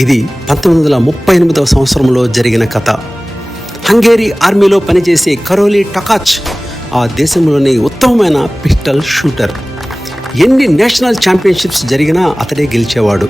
ఇది పంతొమ్మిది వందల ముప్పై ఎనిమిదవ సంవత్సరంలో జరిగిన కథ. హంగేరీ ఆర్మీలో పనిచేసే కరోలీ టకాచ్ ఆ దేశంలోని ఉత్తమమైన పిస్టల్ షూటర్. ఎన్ని నేషనల్ ఛాంపియన్షిప్స్ జరిగినా అతడే గెలిచేవాడు.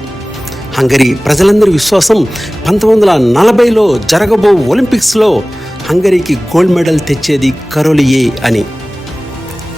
హంగరీ ప్రజలందరి విశ్వాసం పంతొమ్మిది వందల నలభైలో జరగబో ఒలింపిక్స్లో హంగరీకి గోల్డ్ మెడల్ తెచ్చేది కరోలియే అని.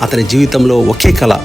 అతని జీవితంలో ఒకే కళ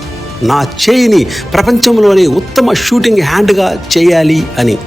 నా చేయిని ప్రపంచంలోని ఉత్తమ షూటింగ్ హ్యాండ్గా చేయాలి అని.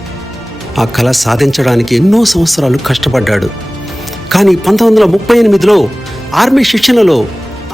ఆ కళ సాధించడానికి ఎన్నో సంవత్సరాలు కష్టపడ్డాడు. కానీ పంతొమ్మిది వందల ముప్పై ఎనిమిదిలో ఆర్మీ శిక్షణలో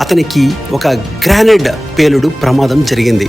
అతనికి ఒక గ్రానైడ్ పేలుడు ప్రమాదం జరిగింది.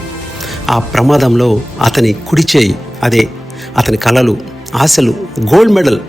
ఆ ప్రమాదంలో అతని కుడి చేయి అదే అతని కళలు ఆశలు గోల్డ్ మెడల్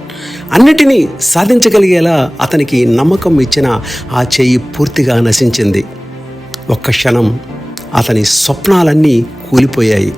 అన్నిటినీ సాధించగలిగేలా అతనికి నమ్మకం ఇచ్చిన ఆ చేయి పూర్తిగా నశించింది. ఒక్క క్షణం అతని స్వప్నాలన్నీ కూలిపోయాయి.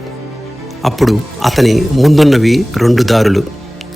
అప్పుడు అతని ముందున్నవి రెండు దారులు.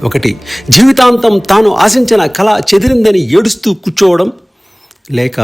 ఒకటి జీవితాంతం తాను ఆశించిన కళ చెదిరిందని ఏడుస్తూ కూర్చోవడం లేక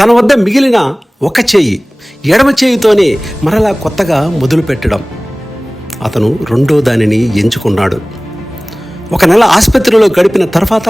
తన వద్ద మిగిలిన ఒక చేయి ఎడమ చేయితోనే మరలా కొత్తగా మొదలుపెట్టడం. అతను రెండో దానిని ఎంచుకున్నాడు. ఒక నెల ఆసుపత్రిలో గడిపిన తర్వాత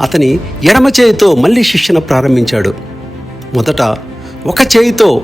అతని ఎడమ చేయితో మళ్ళీ శిక్షణ ప్రారంభించాడు. మొదట ఒక చేయితో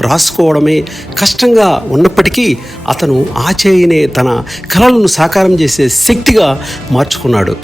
రాసుకోవడమే కష్టంగా ఉన్నప్పటికీ అతను ఆచేయనే తన కళలను సాకారం చేసే శక్తిగా మార్చుకున్నాడు.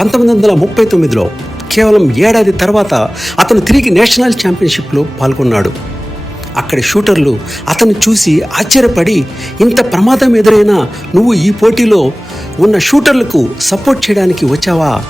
పంతొమ్మిది వందల ముప్పై తొమ్మిదిలో కేవలం ఏడాది తర్వాత అతను తిరిగి నేషనల్ ఛాంపియన్షిప్లో పాల్గొన్నాడు. అక్కడి షూటర్లు అతను చూసి ఆశ్చర్యపడి ఇంత ప్రమాదం ఎదురైనా నువ్వు ఈ పోటీలో ఉన్న షూటర్లకు సపోర్ట్ చేయడానికి వచ్చావా?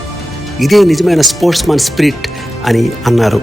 ఇదే నిజమైన స్పోర్ట్స్ మ్యాన్ స్పిరిట్ అని అన్నారు.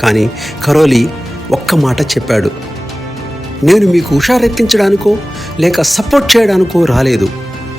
కానీ కరోలి ఒక్క మాట చెప్పాడు. నేను మీకు హుషారెత్తించడానికో లేక సపోర్ట్ చేయడానికో రాలేదు.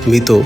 మీతో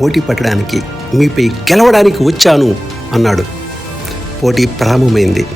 పోటీ పట్టడానికి మీపై గెలవడానికి వచ్చాను అన్నాడు. పోటీ ప్రారంభమైంది.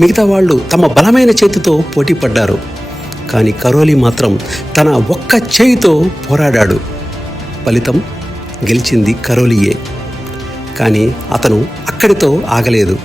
మిగతా వాళ్ళు తమ బలమైన చేతితో పోటీ పడ్డారు. కానీ కరోలి మాత్రం తన ఒక్క చేయితో పోరాడాడు. ఫలితం గెలిచింది కరోలియే. కానీ అతను అక్కడితో ఆగలేదు.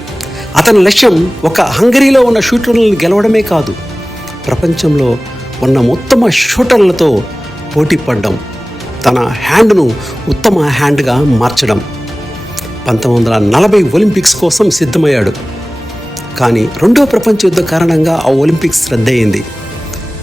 అతని లక్ష్యం ఒక హంగరీలో ఉన్న షూటర్లను గెలవడమే కాదు. ప్రపంచంలో ఉన్న ఉత్తమ షూటర్లతో పోటీ పడడం తన హ్యాండ్ను ఉత్తమ హ్యాండ్గా మార్చడం. పంతొమ్మిది వందల నలభై ఒలింపిక్స్ కోసం సిద్ధమయ్యాడు. కానీ రెండో ప్రపంచ యుద్ధ కారణంగా ఆ ఒలింపిక్స్ రద్దయింది.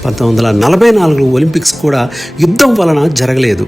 పంతొమ్మిది వందల నలభై నాలుగు ఒలింపిక్స్ కూడా యుద్ధం వలన జరగలేదు.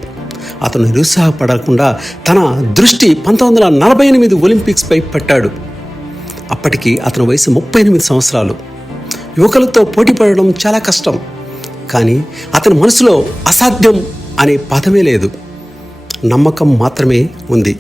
అతను నిరుత్సాహపడకుండా తన దృష్టి పంతొమ్మిది వందల నలభై ఎనిమిది ఒలింపిక్స్పై పెట్టాడు. అప్పటికి అతని వయసు ముప్పై ఎనిమిది సంవత్సరాలు. యువకులతో పోటీ పడడం చాలా కష్టం. కానీ అతని మనసులో అసాధ్యం అనే పదమే లేదు. నమ్మకం మాత్రమే ఉంది.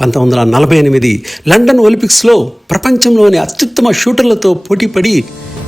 పంతొమ్మిది వందల నలభై ఎనిమిది లండన్ ఒలింపిక్స్లో ప్రపంచంలోని అత్యుత్తమ షూటర్లతో పోటీపడి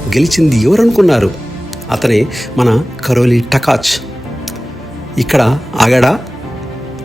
గెలిచింది ఎవరనుకున్నారు? అతనే మన కరోలి టకాచ్. ఇక్కడ ఆగాడా?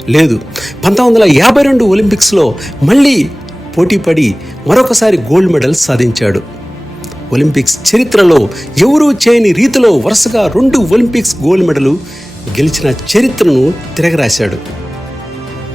లేదు. పంతొమ్మిది వందల యాభై రెండు ఒలింపిక్స్లో మళ్ళీ పోటీపడి మరొకసారి గోల్డ్ మెడల్ సాధించాడు. ఒలింపిక్స్ చరిత్రలో ఎవరూ చేయని రీతిలో వరుసగా రెండు ఒలింపిక్స్ గోల్డ్ మెడలు గెలిచిన చరిత్రను తిరగరాశాడు.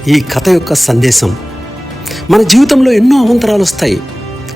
ఈ కథ యొక్క సందేశం. మన జీవితంలో ఎన్నో అవంతరాలు వస్తాయి.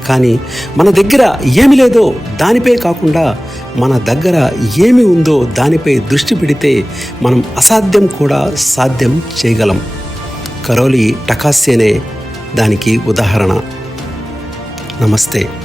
కానీ మన దగ్గర ఏమి లేదో దానిపై కాకుండా మన దగ్గర ఏమి ఉందో దానిపై దృష్టి పెడితే మనం అసాధ్యం కూడా సాధ్యం చేయగలం. కరోలి టకాస్సేనే దానికి ఉదాహరణ. నమస్తే.